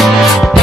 Oh.